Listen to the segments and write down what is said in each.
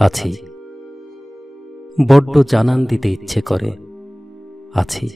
আছি। বড্ড জানান দিতে ইচ্ছে করে, আছি।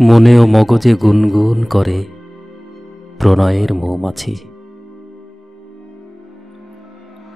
মনে ও মগজে গুনগুন করে, প্রণয়ের মৌমাছি।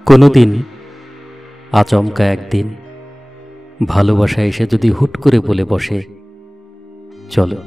কোনোদিন আচমকা একদিন ভালোবাসা এসে যদি হুট করে বলে বসে, চলো,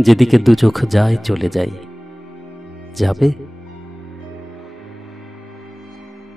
যেদিকে দু চোখ যায় চলে যাই, যাবে?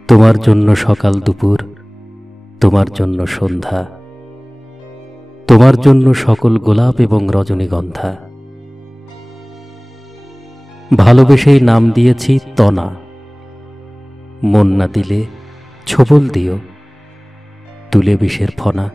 তোমার জন্য সকাল দুপুর, তোমার জন্য সন্ধ্যা, তোমার জন্য সকল গোলাপ এবং রজনীগন্ধা। ভালোবেসেই নাম দিয়েছি তনা। মন না দিলে ছবল দিও, তুলে বিষের ফনা।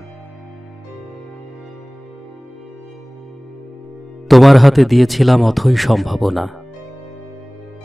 তোমার হাতে দিয়েছিলাম অথই সম্ভাবনা।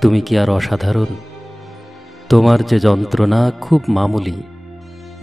তুমি কি আর অসাধারণ? তোমার যে যন্ত্রণা খুব মামুলি।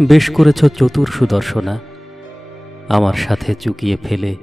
বেশ করেছ চতুর সুদর্শনা। আমার সাথে চুকিয়ে ফেলে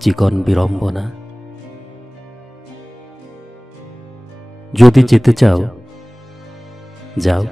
চিকন বিড়ম্বনা। যদি যেতে চাও, যাও।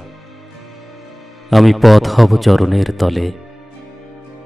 আমি পথ হব চরণের তলে।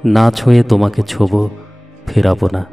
না ছুঁয়ে তোমাকে ছোব, ফেরাবো না।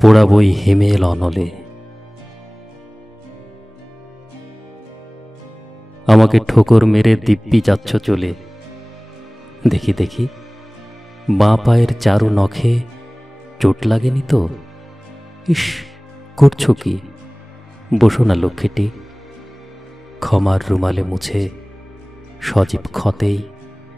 পোড়াবই হিমেল অনলে। আমাকে ঠোকর মেরে দিব্যি যাচ্ছ চলে। দেখি দেখি, বাঁ পায়ের চারু নখে চোট লাগেনি তো? ইস, করছ কি? বসো না লক্ষ্মীটি। ক্ষমার রুমালে মুছে সজীব ক্ষতেই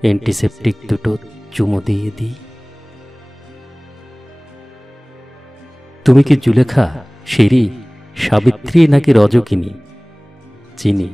অ্যান্টিসেপটিক দুটো চুমো দিয়ে দিই। তুমি কি জুলেখা সিঁড়ি সাবিত্রী নাকি রজকিনী? চিনি।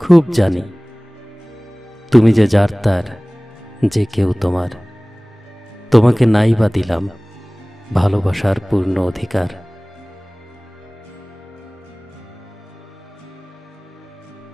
খুব জানি। তুমি যে যার তার, যে কেউ তোমার। তোমাকে নাই বা দিলাম, ভালোবাসার পূর্ণ অধিকার।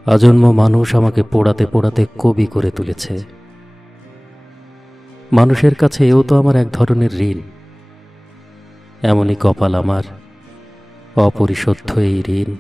আজন্ম মানুষ আমাকে পোড়াতে পোড়াতে কবি করে তুলেছে। মানুষের কাছে এও তো আমার এক ধরনের ঋণ। এমনই কপাল আমার, অপরিশোধ্য এই ঋণ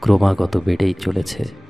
ক্রমাগত বেড়েই চলেছে।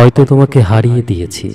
হয়তো তোমাকে হারিয়ে দিয়েছি।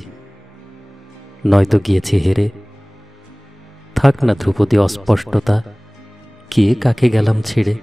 নয়তো গিয়েছি হেরে। থাক না ধ্রুপদী, অস্পষ্টতা। কে কাকে গেলাম ছেড়ে?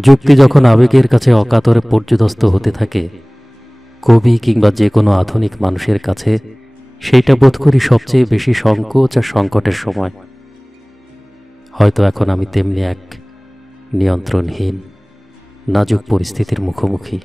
যুক্তি যখন আবেগের কাছে অকাতরে পর্যদস্ত হতে থাকে, কবি কিংবা যে কোনো আধুনিক মানুষের কাছে, সেইটা বোধ করি সবচেয়ে বেশি সংকোচ আর সংকটের সময়। হয়তো এখন আমি তেমনি এক নিয়ন্ত্রণহীন। নাজুক পরিস্থিতির মুখোমুখি।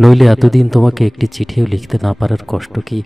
নইলে এতদিন তোমাকে একটি চিঠিও লিখতে না পারার কষ্ট কি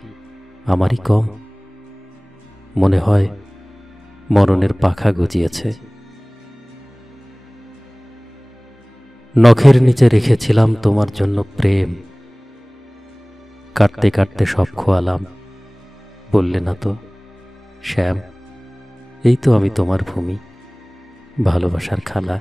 আমারই কম? মনে হয় মরণের পাখা গজিয়েছে। নখের নিচে রেখেছিলাম তোমার জন্য প্রেম। কাটতে কাটতে সব খোয়ালাম। বললে না তো, শ্যাম, এই তো আমি তোমার ভূমি, ভালোবাসার খালা।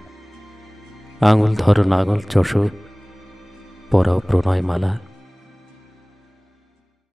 আঙুল ধরো নাঙল চষো। পরাও প্রণয় মালা